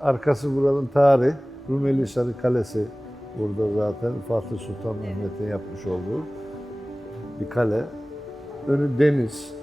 Arkası buranın tarih. Rumeli Hisarı Kalesi burada zaten Fatih Sultan Mehmet'in yapmış olduğu bir kale. Önü deniz,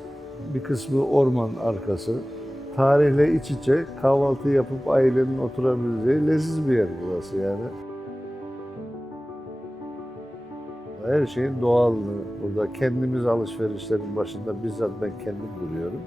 bir kısmı orman arkası. Tarihle iç içe kahvaltı yapıp ailenin oturabileceği leziz bir yer burası yani. Her şeyin doğallığı burada. Kendimiz alışverişlerin başında bizzat ben kendim duruyorum.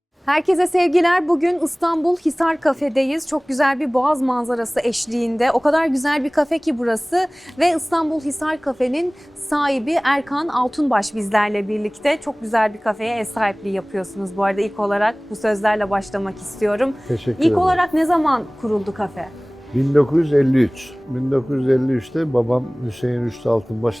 Herkese sevgiler. Bugün İstanbul Hisar Kafe'deyiz. Çok güzel bir boğaz manzarası eşliğinde. O kadar güzel bir kafe ki burası. Ve İstanbul Hisar Kafe'nin sahibi Erkan Altunbaş bizlerle birlikte. Çok güzel bir kafeye ev sahipliği yapıyorsunuz. Bu arada ilk olarak bu sözlerle başlamak istiyorum. Teşekkür İlk ederim. olarak ne zaman kuruldu kafe? 1953. 1953'te babam Hüseyin Rüştü Altınbaş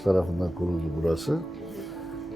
tarafından kuruldu burası.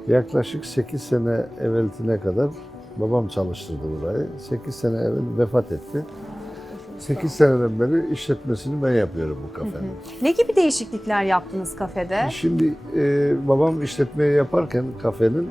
Yaklaşık 8 sene evveltine kadar babam çalıştırdı burayı. 8 sene evvel vefat etti. 8 seneden beri işletmesini ben yapıyorum bu kafenin. Ne gibi değişiklikler yaptınız kafede? Şimdi e, babam işletmeyi yaparken kafenin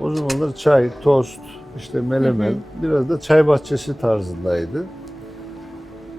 o zamanlar çay, tost, işte melemen, biraz da çay bahçesi tarzındaydı.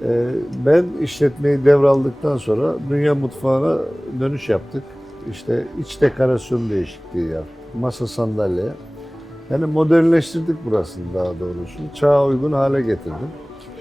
E, ben işletmeyi devraldıktan sonra dünya mutfağına dönüş yaptık. İşte iç dekorasyon değişikliği yaptık. Masa sandalye. Yani modernleştirdik burasını daha doğrusu. Çağa uygun hale getirdim.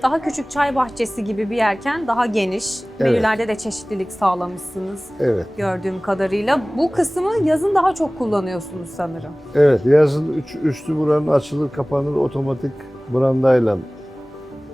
Daha küçük çay bahçesi gibi bir yerken daha geniş. Evet. Menülerde de çeşitlilik sağlamışsınız. Evet. gördüğüm kadarıyla. Bu kısmı yazın daha çok kullanıyorsunuz sanırım. Evet, yazın üç, üstü buranın açılır kapanır otomatik brandayla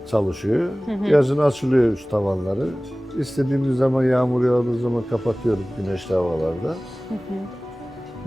çalışıyor. Yazın açılıyor üst tavanları. İstediğimiz zaman yağmur yağdığı zaman kapatıyorum güneşli havalarda.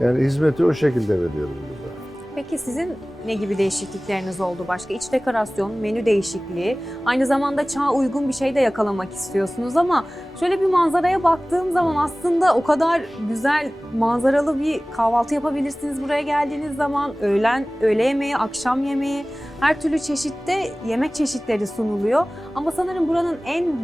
Yani hizmeti o şekilde veriyorum burada. Peki sizin ne gibi değişiklikleriniz oldu başka? İç dekorasyon, menü değişikliği, aynı zamanda çağa uygun bir şey de yakalamak istiyorsunuz ama şöyle bir manzaraya baktığım zaman aslında o kadar güzel manzaralı bir kahvaltı yapabilirsiniz buraya geldiğiniz zaman. Öğlen, öğle yemeği, akşam yemeği, her türlü çeşitte yemek çeşitleri sunuluyor. Ama sanırım buranın en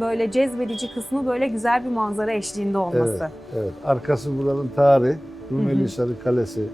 böyle cezbedici kısmı böyle güzel bir manzara eşliğinde olması. Evet, evet. Arkası buranın tarih. Hı Rumeli hı. Hisarı Kalesi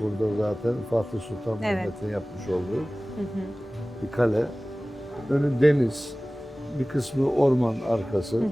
burada zaten Fatih Sultan Evet. Mehmet'in yapmış olduğu Hı hı. bir kale. Önü deniz, bir kısmı orman arkası. Hı hı.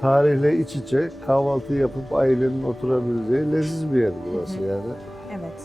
tarihle iç içe kahvaltı yapıp ailenin oturabileceği leziz bir yer burası yani. Evet.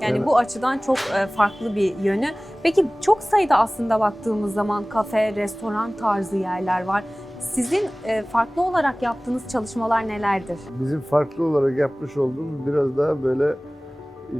Yani Yani- bu açıdan çok e, farklı bir yönü. Peki çok sayıda aslında baktığımız zaman kafe, restoran tarzı yerler var. Sizin e, farklı olarak yaptığınız çalışmalar nelerdir? Bizim farklı olarak yapmış olduğumuz biraz daha böyle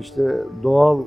işte doğal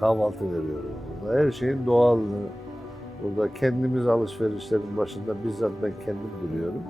kahvaltı veriyoruz burada. Her şeyin doğallığı. Burada kendimiz alışverişlerin başında bizzat ben kendim duruyorum.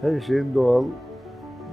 Her şeyin doğal,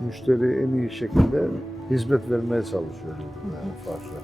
müşteri en iyi şekilde hizmet vermeye çalışıyoruz yani farklı.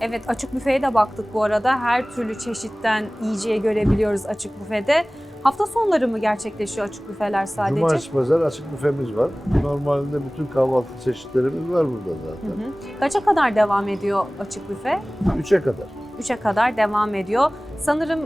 Evet açık büfeye de baktık bu arada. Her türlü çeşitten yiyeceği görebiliyoruz açık büfede. Hafta sonları mı gerçekleşiyor açık büfeler sadece? Cumartesi pazar açık büfemiz var. Normalde bütün kahvaltı çeşitlerimiz var burada Hı zaten. hı. Kaça kadar devam ediyor açık büfe? Üçe kadar. 3'e kadar devam ediyor. Sanırım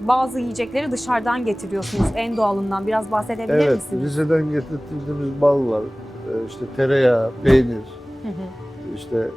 bazı yiyecekleri dışarıdan getiriyorsunuz en doğalından. Biraz bahsedebilir Evet, misiniz? Rize'den getirdiğimiz bal var. Ee, işte tereyağı, peynir, Hı hı. işte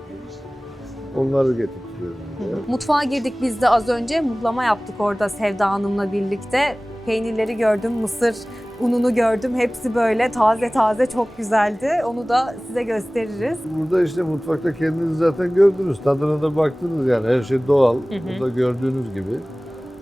onları getirtiyoruz. buraya. Mutfağa girdik biz de az önce. Muhlama yaptık orada Sevda Hanım'la birlikte. Peynirleri gördüm, mısır ununu gördüm. Hepsi böyle taze taze çok güzeldi. Onu da size gösteririz. Burada işte mutfakta kendiniz zaten gördünüz. Tadına da baktınız yani. Her şey doğal. Hı hı. Burada gördüğünüz gibi.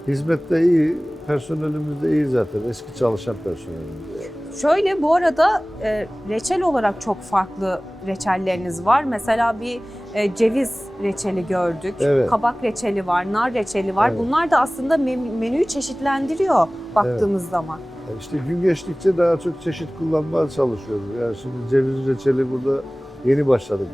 Hizmet de iyi. Personelimiz de iyi zaten. Eski çalışan personelimiz. yani. Şöyle bu arada e, reçel olarak çok farklı reçelleriniz var. Mesela bir e, ceviz reçeli gördük. Evet. Kabak reçeli var, nar reçeli var. Evet. Bunlar da aslında men- menüyü çeşitlendiriyor baktığımız zaman. Yani İşte gün geçtikçe daha çok çeşit kullanmaya çalışıyoruz. Yani şimdi ceviz reçeli burada yeni başladık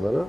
onlara.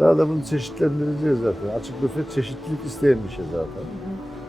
Daha da bunu çeşitlendireceğiz zaten. Açık büfe çeşitlilik isteyen bir şey zaten.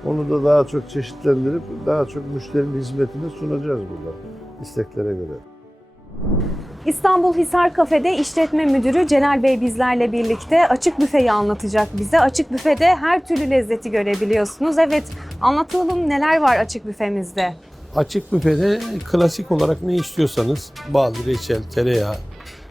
Onu da daha çok çeşitlendirip daha çok müşterinin hizmetine sunacağız burada isteklere göre. İstanbul Hisar Kafe'de işletme müdürü Celal Bey bizlerle birlikte açık büfeyi anlatacak bize. Açık büfede her türlü lezzeti görebiliyorsunuz. Evet, anlatalım neler var açık büfemizde. Açık büfede klasik olarak ne istiyorsanız bal, reçel, tereyağı,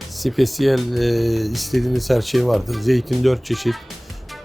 spesiyel e, istediğiniz her şey vardır. Zeytin 4 çeşit,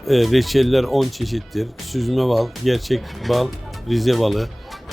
e, reçeller 10 çeşittir. Süzme bal, gerçek bal, Rize balı,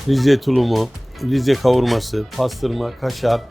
Rize tulumu, Rize kavurması, pastırma, kaşar,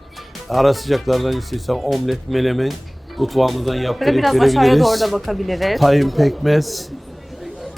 ara sıcaklardan istiyorsan omlet, melemen mutfağımızdan Böyle yaptırıp biraz aşağıya doğru da bakabiliriz. Tayin pekmez,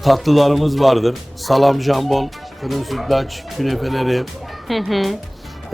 tatlılarımız vardır. Salam, jambon, fırın sütlaç, künefeleri, Hı hı.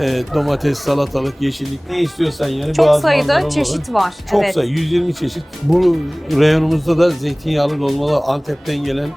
e, domates, salatalık, yeşillik ne istiyorsan yani. Çok sayıda çeşit var. var. Çok evet. sayı, 120 çeşit. Bu reyonumuzda da zeytinyağlı dolmalı Antep'ten gelen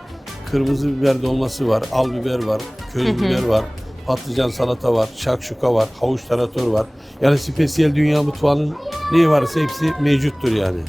kırmızı biber dolması var, al biber var, köz Hı hı. biber var, patlıcan salata var, şakşuka var, havuç tarator var. Yani spesiyel dünya mutfağının ne varsa hepsi mevcuttur yani.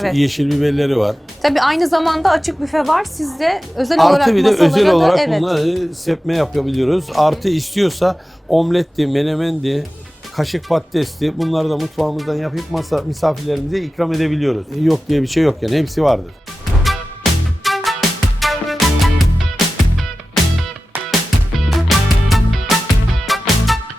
Evet. Yeşil biberleri var. Tabii aynı zamanda açık büfe var. Sizde özel olarak Artı bir de masalara özel da olarak evet. bunları sepme yapabiliyoruz. Artı istiyorsa omletti, menemendi, kaşık patatesti bunları da mutfağımızdan yapıp masa misafirlerimize ikram edebiliyoruz. Yok diye bir şey yok yani hepsi vardır.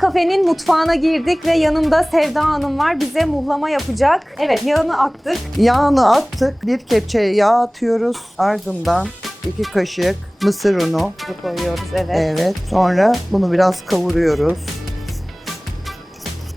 Kafe'nin mutfağına girdik ve yanımda Sevda Hanım var. Bize muhlama yapacak. Evet yağını attık. Yağını attık. Bir kepçeye yağ atıyoruz. Ardından iki kaşık mısır unu. koyuyoruz evet. Evet. Sonra bunu biraz kavuruyoruz.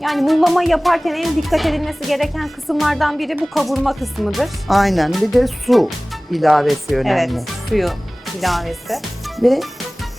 Yani muhlama yaparken en dikkat edilmesi gereken kısımlardan biri bu kavurma kısmıdır. Aynen. Bir de su ilavesi önemli. Evet suyu ilavesi. Ve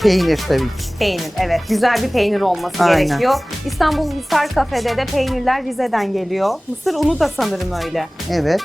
peynir tabii ki. Peynir evet. Güzel bir peynir olması Aynen. gerekiyor. İstanbul Hisar Kafe'de de peynirler Rize'den geliyor. Mısır unu da sanırım öyle. Evet.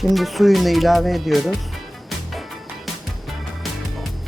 Şimdi suyunu ilave ediyoruz.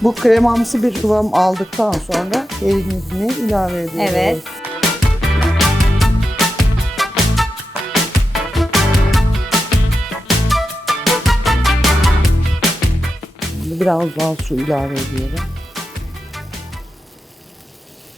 Bu kremamsı bir kıvam aldıktan sonra peynirini ilave ediyoruz. Evet. Biraz daha su ilave ediyorum.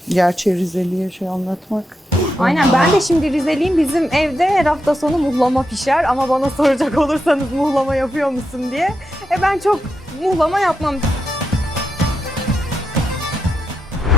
Gerçi Rizeli'ye şey anlatmak Aynen ben de şimdi Rizeliyim. Bizim evde her hafta sonu muhlama pişer ama bana soracak olursanız muhlama yapıyor musun diye. E ben çok muhlama yapmam.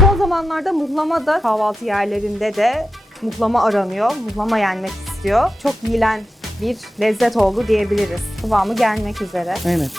Son zamanlarda muhlama da kahvaltı yerlerinde de muhlama aranıyor. Muhlama yenmek istiyor. Çok yiyilen bir lezzet oldu diyebiliriz. Kıvamı gelmek üzere. Evet.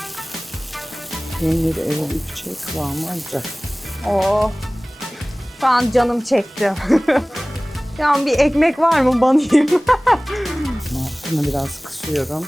Peynir eridikçe kıvamı alacak. Oo. Şu an canım çekti. An bir ekmek var mı banayım? Altını biraz kısıyorum.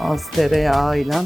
Az tereyağıyla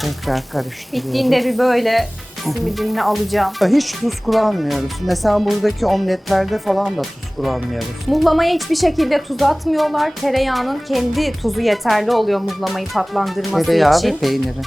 tekrar karıştırıyorum. Bittiğinde bir böyle simidini alacağım. Hiç tuz kullanmıyoruz. Mesela buradaki omletlerde falan da tuz kullanmıyoruz. Muhlamaya hiçbir şekilde tuz atmıyorlar. Tereyağının kendi tuzu yeterli oluyor muhlamayı tatlandırması Tereyağı için. ve peyniri.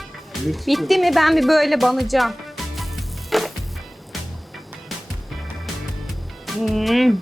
Bitti mi ben bir böyle banacağım. Hmm.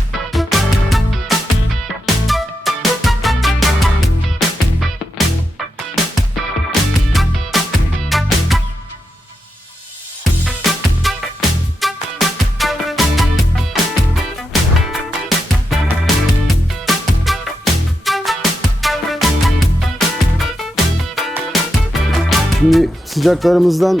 Sıcaklarımızdan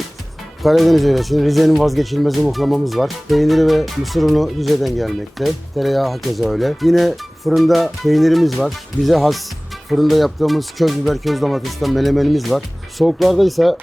Karadeniz yöresinin Rize'nin vazgeçilmezi muhlamamız var. Peyniri ve mısır unu Rize'den gelmekte. Tereyağı hakeza öyle. Yine fırında peynirimiz var. Bize has fırında yaptığımız köz biber, köz domatesten melemenimiz var. Soğuklarda ise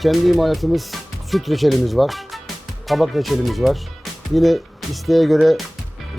kendi imalatımız süt reçelimiz var. Kabak reçelimiz var. Yine isteğe göre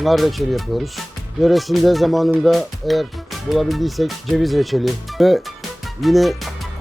nar reçeli yapıyoruz. Yöresinde zamanında eğer bulabildiysek ceviz reçeli ve yine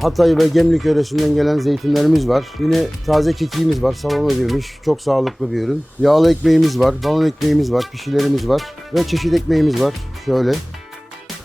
Hatay ve Gemlik yöresinden gelen zeytinlerimiz var. Yine taze kekiğimiz var, salon edilmiş. Çok sağlıklı bir ürün. Yağlı ekmeğimiz var, balon ekmeğimiz var, pişilerimiz var ve çeşit ekmeğimiz var. Şöyle.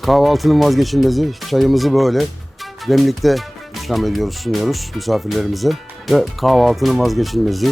Kahvaltının vazgeçilmezi, çayımızı böyle demlikte ikram ediyoruz, sunuyoruz misafirlerimize. Ve kahvaltının vazgeçilmezi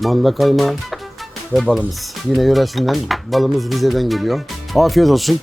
manda kaymağı ve balımız. Yine yöresinden balımız Rize'den geliyor. Afiyet olsun.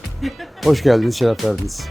Hoş geldiniz, şeref verdiniz.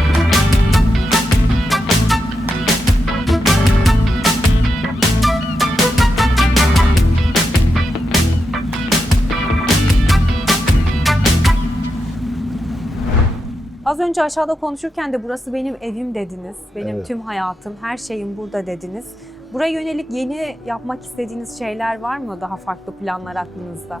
Az önce aşağıda konuşurken de burası benim evim dediniz. Benim Evet. tüm hayatım, her şeyim burada dediniz. Buraya yönelik yeni yapmak istediğiniz şeyler var mı? Daha farklı planlar aklınızda?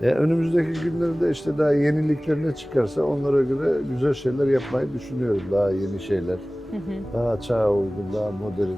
Ya önümüzdeki günlerde işte daha yeniliklerine çıkarsa onlara göre güzel şeyler yapmayı düşünüyorum. Daha yeni şeyler, Hı hı. daha çağa uygun, daha modern,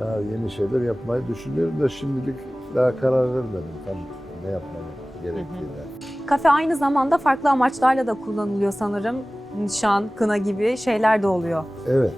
daha yeni şeyler yapmayı düşünüyorum da şimdilik daha karar vermedim tam ne yapmam gerektiğine. Kafe aynı zamanda farklı amaçlarla da kullanılıyor sanırım. Nişan, kına gibi şeyler de oluyor. Evet.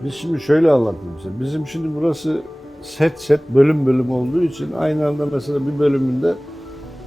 Biz şimdi şöyle anlatayım size. Bizim şimdi burası set set bölüm bölüm olduğu için aynı anda mesela bir bölümünde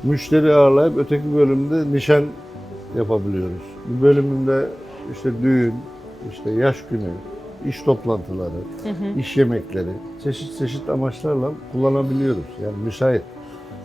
müşteri ağırlayıp öteki bölümde nişan yapabiliyoruz. Bir bölümünde işte düğün, işte yaş günü, iş toplantıları, iş yemekleri çeşit çeşit amaçlarla kullanabiliyoruz. Yani müsait.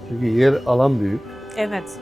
Çünkü yer alan büyük. Evet.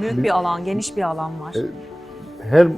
Büyük Bir- alan, geniş bir alan var. E, her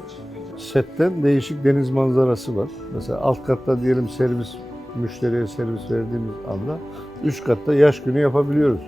setten değişik deniz manzarası var. Mesela alt katta diyelim servis, müşteriye servis verdiğimiz anda üst katta yaş günü yapabiliyoruz.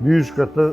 Bir üst katta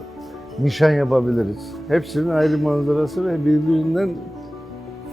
nişan yapabiliriz. Hepsinin ayrı manzarası ve birbirinden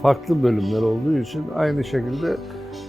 farklı bölümler olduğu için aynı şekilde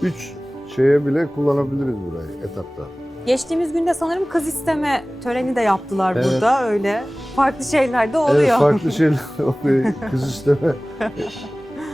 üç şeye bile kullanabiliriz burayı etapta. Geçtiğimiz günde sanırım kız isteme töreni de yaptılar Evet. burada öyle. Farklı şeyler de oluyor. Evet, farklı şeyler oluyor. Kız isteme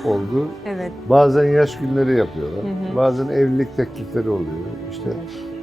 oldu. Evet. Bazen yaş günleri yapıyorlar. Hı hı. Bazen evlilik teklifleri oluyor. İşte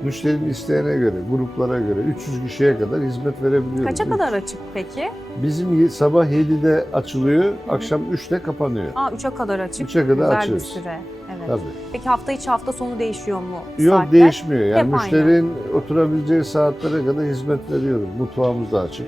müşterinin isteğine göre, gruplara göre 300 kişiye kadar hizmet verebiliyoruz. Kaça kadar açık peki? Bizim sabah 7'de açılıyor, akşam 3'te kapanıyor. Aa 3'e kadar açık. 3'e kadar Güzel açıyoruz. bir süre. Evet. Tabii. Peki hafta içi hafta sonu değişiyor mu Yok saatler? değişmiyor. Yani Hep aynı. müşterinin oturabileceği saatlere kadar hizmet veriyoruz. Mutfağımız da açık.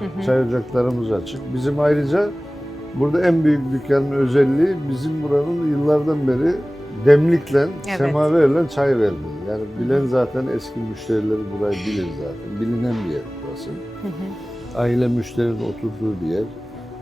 Hı hı. Çay ocaklarımız açık. Bizim ayrıca burada en büyük dükkanın özelliği bizim buranın yıllardan beri demlikle, Evet. semaverle çay verdiği. Yani bilen zaten eski müşterileri burayı bilir zaten. Bilinen bir yer burası. Hı hı. Aile müşterinin oturduğu bir yer.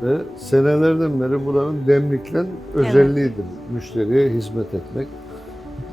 Ve senelerden beri buranın demlikle özelliğidir. Müşteriye hizmet etmek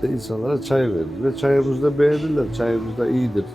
ve insanlara çay verir. Ve çayımızı da beğenirler. Çayımız da iyidir.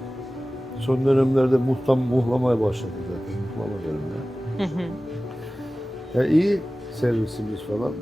Son dönemlerde muhtam muhlamaya başladı zaten. Muhlama bölümüne. Hı hı. Ya iyi servisimiz falan.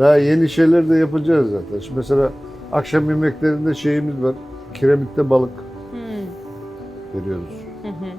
Daha yeni şeyler de yapacağız zaten. Şimdi mesela akşam yemeklerinde şeyimiz var. Kiremitte balık Hı veriyoruz. hı. hı.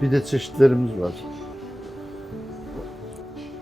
Pide çeşitlerimiz var.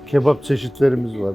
Kebap çeşitlerimiz var.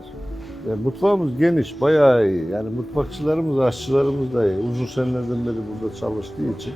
Yani mutfağımız geniş, bayağı iyi. Yani mutfakçılarımız, aşçılarımız da iyi. Uzun senelerden beri burada çalıştığı için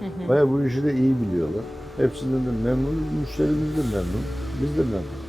Hı hı. bayağı bu işi de iyi biliyorlar. Hepsinden de memnunuz, müşterimiz de memnun, biz de memnun.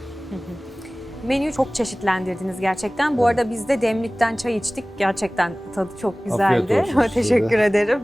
Menüyü çok çeşitlendirdiniz gerçekten. Bu Evet. arada biz de demlikten çay içtik. Gerçekten tadı çok güzeldi. Teşekkür de. ederim.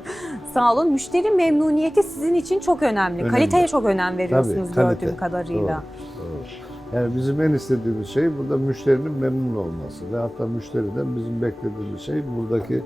Sağ olun. Müşteri memnuniyeti sizin için çok önemli. Önemli. Kaliteye çok önem veriyorsunuz Tabii, kalite. gördüğüm kadarıyla. Doğru. Yani bizim en istediğimiz şey burada müşterinin memnun olması ve hatta müşteriden bizim beklediğimiz şey buradaki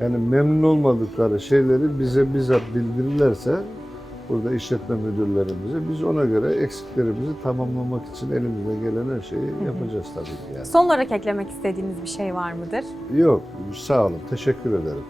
yani memnun olmadıkları şeyleri bize bizzat bildirirlerse burada işletme müdürlerimize biz ona göre eksiklerimizi tamamlamak için elimize gelen her şeyi yapacağız tabii ki yani. Son olarak eklemek istediğiniz bir şey var mıdır? Yok sağ olun teşekkür ederim.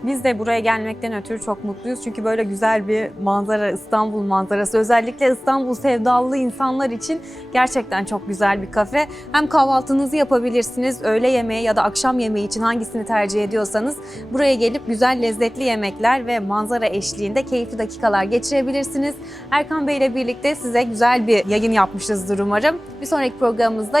Biz de buraya gelmekten ötürü çok mutluyuz. Çünkü böyle güzel bir manzara, İstanbul manzarası. Özellikle İstanbul sevdalı insanlar için gerçekten çok güzel bir kafe. Hem kahvaltınızı yapabilirsiniz, öğle yemeği ya da akşam yemeği için hangisini tercih ediyorsanız buraya gelip güzel lezzetli yemekler ve manzara eşliğinde keyifli dakikalar geçirebilirsiniz. Erkan Bey ile birlikte size güzel bir yayın yapmışızdır umarım. Bir sonraki programımızda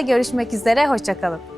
görüşmek üzere, hoşçakalın.